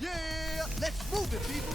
Yeah, let's move it, people.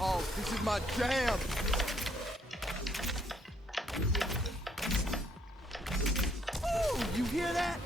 Oh, this is my jam. Ooh, you hear that?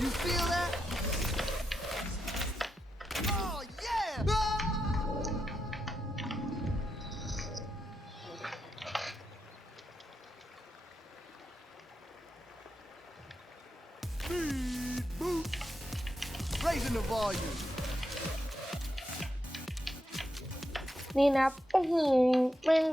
You feel that? Speed boost. Raising the volume. นี่นะครับอื้อหือแม่ง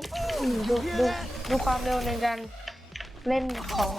ดูดูดูความเร็วในการเล่นของ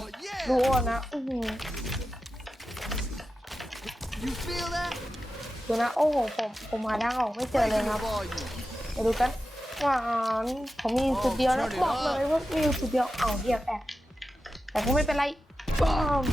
ดูโอนะอื้อหือ You feel that? ดูนะโอ้โหผมผมหาทางออกไม่เจอเลย Raising ค the รับ volume. มาดูกันหวานผมมีอยู่จุดเดียวนะบอกเลยว่ามีอยู่จุดเดียวเอาเหียบแอบแต่ก็ไม่เป็นไรบ้าม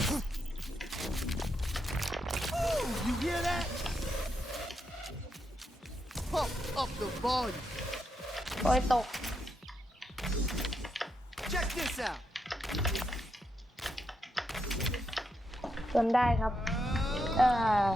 hear that? Pump up the volume. โอ้ยตก Check this out. จนได้ครับ เออ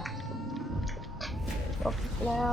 จบแล้ว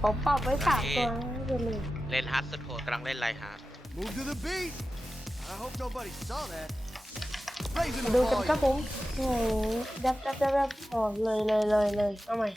ผมปรับไว้สามตัวนะไม่เป็นไร เล่นฮาร์ดสุดโหดกำลังเล่นไรฮาร์ด Move to the beat. I hope nobody saw that. ดูกันครับผมโอ้โหดับดับดับดับโอ้เลยเลยเลยเลยเอาใหม่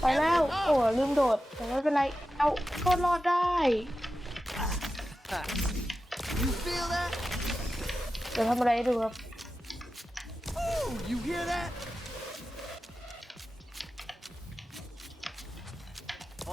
ไปแล้วโอ้ลืมโดดแต่ไม่เป็นไรเอาก็รอดได้ You feel that? เดี๋ยวทำอะไรให้ดูครับ Ooh, you hear that?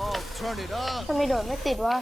Oh, turn it up. ถ้าไมโดดไม่ติดวะ